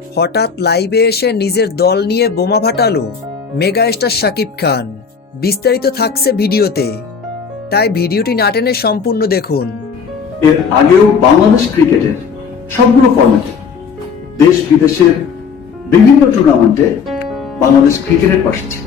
হঠাৎ লাইভে এসে নিজের দল নিয়ে বোমা ফাটালো মেগা স্টার শাকিব খান। বিস্তারিত থাকছে ভিডিওতে। তাই ভিডিওটি না টেনে সম্পূর্ণ দেখুন। এর আগেও বাংলাদেশ ক্রিকেটের সবগুলো ফর্মেটে দেশ বিদেশের বিভিন্ন টুর্নামেন্টে বাংলাদেশ ক্রিকেটের পাশে ছিল।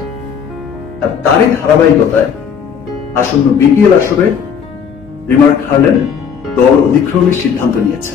আর তারই ধারাবাহিকতায় আসন্ন বিপিএল আসরে রিমার্ক হার্লেন দল অধিগ্রহণের সিদ্ধান্ত নিয়েছে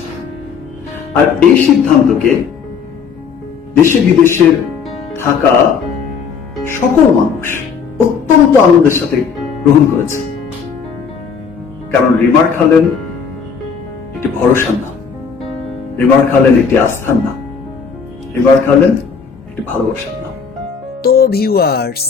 আর এই সিদ্ধান্তকে দেশে বিদেশের থাকা সকল মানুষ অত্যন্ত আনন্দের সাথে গ্রহণ করেছে। কারণ রিমার্ক হার্লেন একটি ভরসার নাম। রিমার্ক হার্লেন একটি আস্থার নাম। রিমার্ক হার্লেন একটি ভালোবাসার নাম। তো ভিউয়ার্স,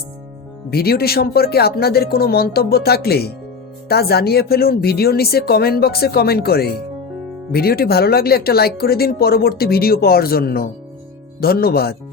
ভিডিওটি সম্পর্কে আপনাদের কোনো মন্তব্য থাকলে তা জানিয়ে ফেলুন ভিডিওর নিচে কমেন্ট বক্সে কমেন্ট করে। ভিডিওটি ভালো লাগলে একটা লাইক করে দিন পরবর্তী ভিডিও পাওয়ার জন্য। ধন্যবাদ।